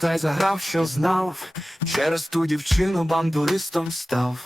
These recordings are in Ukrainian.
та й заграв, що знав. Через ту дівчину бандуристом став.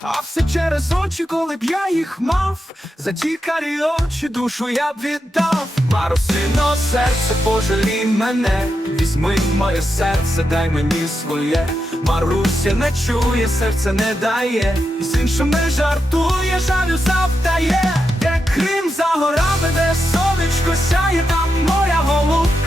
А все через очі, коли б я їх мав. За ті карі очі душу я б віддав. Марусино, серце, пожалій мене. Візьми моє серце, дай мені своє. Маруся не чує, серце не дає. З іншими жартує, жалю завдає.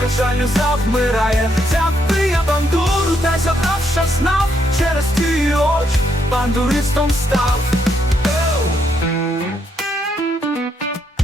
Голубка, завмирає. Я бандуру, та забрав, знав. Через ті очі бандуристом став.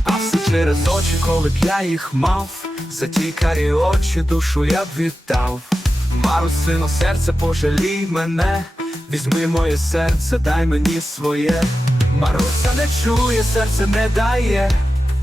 А все через очі, коли б я їх мав, за ті карі очі душу я б віддав. Марусино, серце, пожалій мене, візьми моє серце, дай мені своє. Маруся не чує, серце не дає,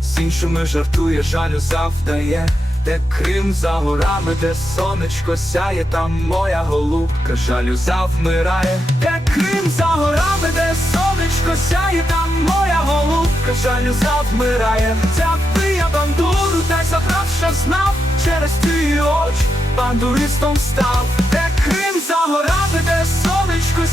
з іншими жартує, жалю завдає. Де Крим за горами, де сонечко сяє, там моя голубка, жалю завмирає. Де Крим за горами, де сонечко сяє, там моя голубка, жалю завмирає. Взяв би я бандуру, та й забрав, що знав, через ті очі бандуристом став. Де Крим за горами, де сонечко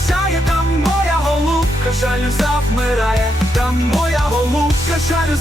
сяє, там моя голубка, жалю завмирає, там моя голубка, жалю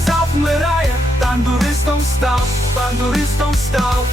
завмирає, бандуристом став, бандуристом став.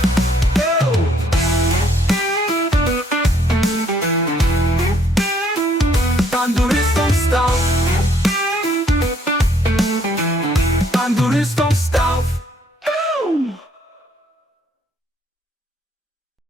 Еу!